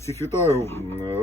Всіх вітаю.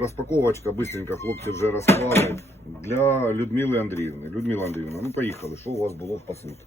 Розпаковочка, быстренько хлопці вже розклали для Людмили Андріївни. Людмила Андріївна, ну поїхали. Що у вас було в посилці?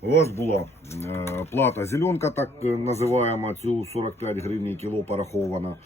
У вас була е, плата зеленка, так е, називаємо, цю 45 гривень кіло порахована.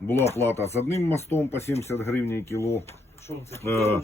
Була плата з одним мостом по 70 гривень кіло. Е,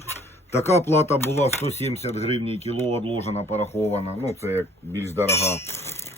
така плата була 170 гривень кіло одложена, порахована. Ну, це як більш дорога.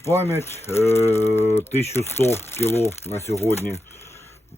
Пам'ять е, 1100 кіло на сьогодні.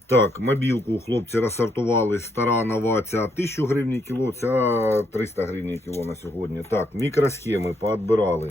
Так, мобілку хлопці розсортували, стара нова, ця 1000 гривень кіло, ця 300 гривень кіло на сьогодні. Так, мікросхеми поотбирали.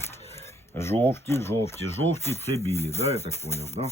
Жовті, жовті, жовті, це білі, да, я так поняв, да?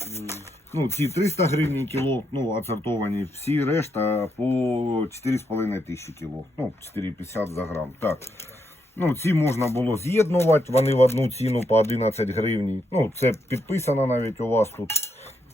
Ну, ці 300 гривень кіло, ну, отсортовані, всі решта по 4,5 тисячі кіло. Ну, 4,50 за грам. Так. Ну, ці можна було з'єднувати, вони в одну ціну по 11 гривень. Ну, це підписано навіть у вас тут.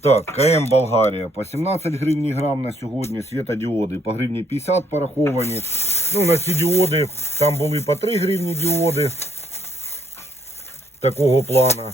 Так, КМ Болгарія по 17 гривень грам на сьогодні. Світодіоди по гривні 50 пораховані. Ну, на ці діоди там були по 3 гривні діоди такого плана.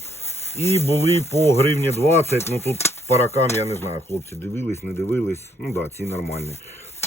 І були по гривні 20. Ну тут по ракам, я не знаю, хлопці дивились, не дивились. Ну так, да, ці нормальні.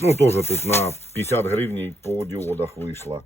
Ну теж тут на 50 гривень по діодах вийшла.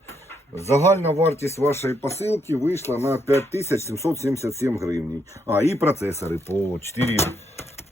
Загальна вартість вашої посилки вийшла на 5777 гривень. А, і процесори по 4, е,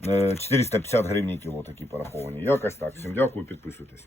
450 гривень кіло такі пораховані. Якось так. Всім дякую, підписуйтесь.